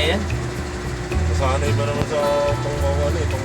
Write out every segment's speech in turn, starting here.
yan? Sanay ba naman sa pangwawala eh. Pang...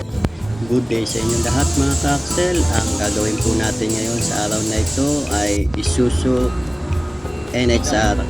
Good day sa inyong lahat mga kaksel. Ang gagawin po natin ngayon sa araw na ito ay Isuzu NXR.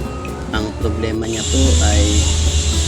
Ang problema niya po ay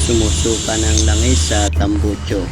sumusuka ng langis sa tambucho.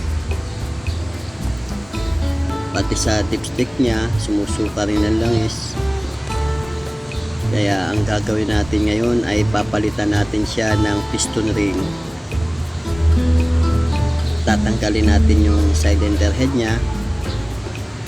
Pati sa dipstick niya, sumusuka rin ng langis. Kaya ang gagawin natin ngayon ay papalitan natin siya ng piston ring tatanggalin natin yung cylinder head niya.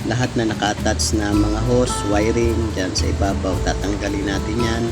Lahat na naka-attach na mga hose, wiring dyan sa ibabaw tatanggalin natin yan.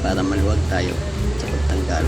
Para maluwag tayo sa pagtanggal.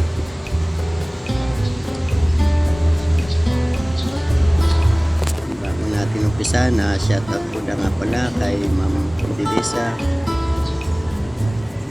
Bago natin umpisa na shoutout po na nga pala kay Ma'am Delisa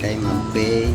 kay Ma'am Pay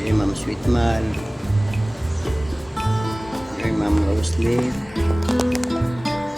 kay Ma'am Sweetmal Ma'am Roslyn,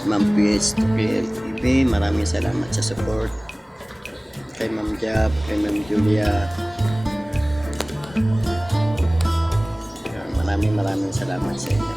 Ma'am PH to PLTV, maraming salamat sa support. Kay Ma'am Jab, kay Ma'am Julia. Maraming maraming salamat sa inyo.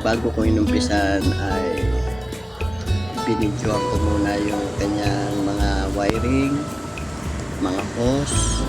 Bago ko inumpisan ay binidyoan ko muna yung kanyang mga wiring, mga hose,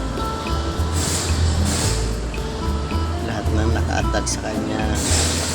ng naka-attach sa kanya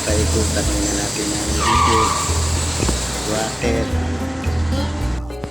paikutan muna natin ng video bracket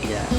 yan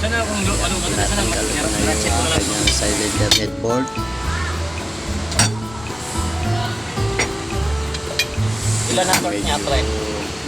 Sana kung ano ano ano tinatanggal pa na check yung na lang. kanyang cylinder headboard Ilan ang torque niya, pre?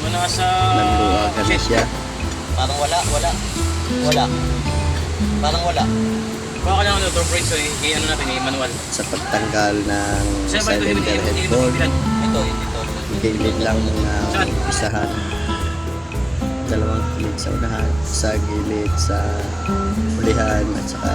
Muna sa... na siya Parang wala, wala. Wala. Parang wala. Baka lang ano, torque brake, so i- ano natin, i-manual. sa pagtanggal ng Saan ba ito? cylinder Ito, headboard ito, ito, ito. gilid lang na Saan? isahan dalawang gilid sa unahan sa gilid sa ulihan at saka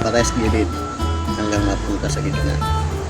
pares gilid hanggang mapunta sa gitna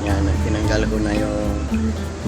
yan tinanggal ko na yung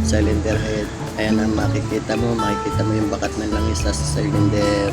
cylinder head ayan ang makikita mo makikita mo yung bakat ng langis sa cylinder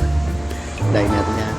liner niya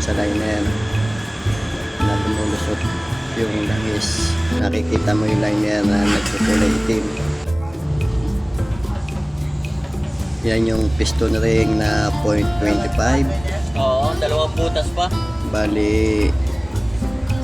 sa liner na lumulusot yung langis nakikita mo yung liner na nagkukulay itim. Yan yung piston ring na .25 Oo, dalawang butas pa. bali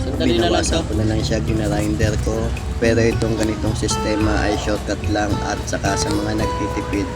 Sandali na binawasan to. ko na lang siya ginarinder ko. Pero itong ganitong sistema ay shortcut lang at saka sa mga nagtitipid.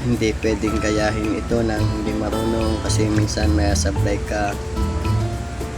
Hindi pwedeng gayahin ito ng hindi marunong kasi minsan may sablay ka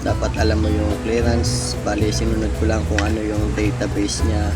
dapat alam mo yung clearance. Bali sinunod ko lang kung ano yung database niya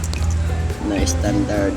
na standard.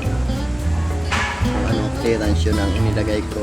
Kung anong clearance yun ang inilagay ko.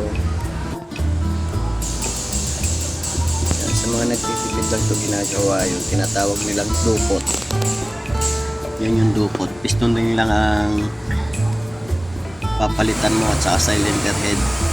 Yan, sa mga nagtitipid lang ito ginagawa yung tinatawag nilang dupot. Yan yung dupot. Piston lang ang papalitan mo at saka cylinder head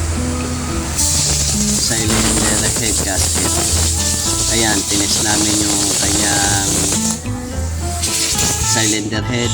cylinder head gasket ayan tinis namin yung kanyang cylinder head.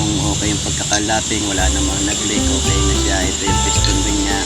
Kung okay yung pagkakalaping wala namang nag-leak okay na siya. Ito yung piston ring niya.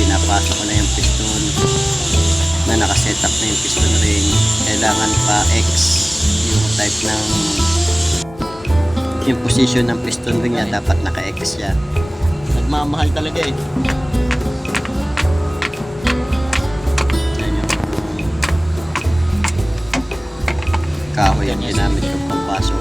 Pinapasok ko na yung piston na nakaset up na yung piston ring. Kailangan pa X yung type ng yung position ng piston ring niya. Dapat naka-X siya. Nagmamahal talaga eh kahoy ang ginamit ko pampasok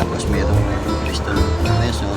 tapos mayroong piston compressor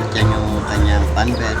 at yan yung kanyang fan belt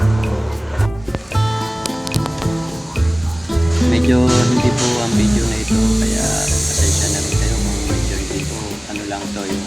medyo hindi po ang video na ito kaya pasensya na rin kayo kung medyo hindi po ano lang to yung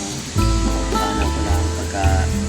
paano ko lang pagka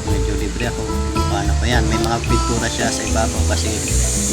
medyo libre ako paano ko yan. May mga pintura siya sa ibabaw kasi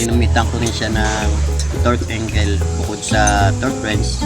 inumitan ko rin siya ng torque angle bukod sa torque wrench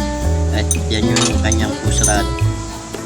at yan yung kanyang push rod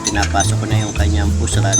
pinapasok ko na yung kanyang push rod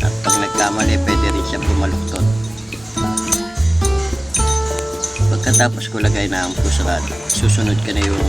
at pag nagkamali pwede rin siya bumaluktot pagkatapos ko lagay na ang push rod susunod ka na yung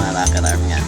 mga rocker arm niya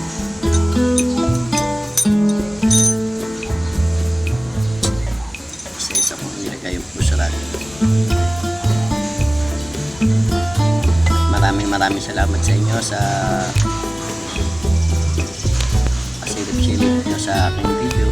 sa inyo sa pasilip-silip nyo sa aking video.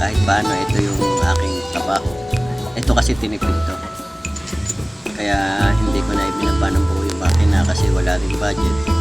Kahit paano, ito yung aking trabaho. Ito kasi tinipid to. Kaya hindi ko na ibinaba ng buo yung makina kasi wala rin budget.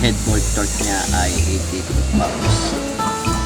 headboard torque niya ay 80 pounds.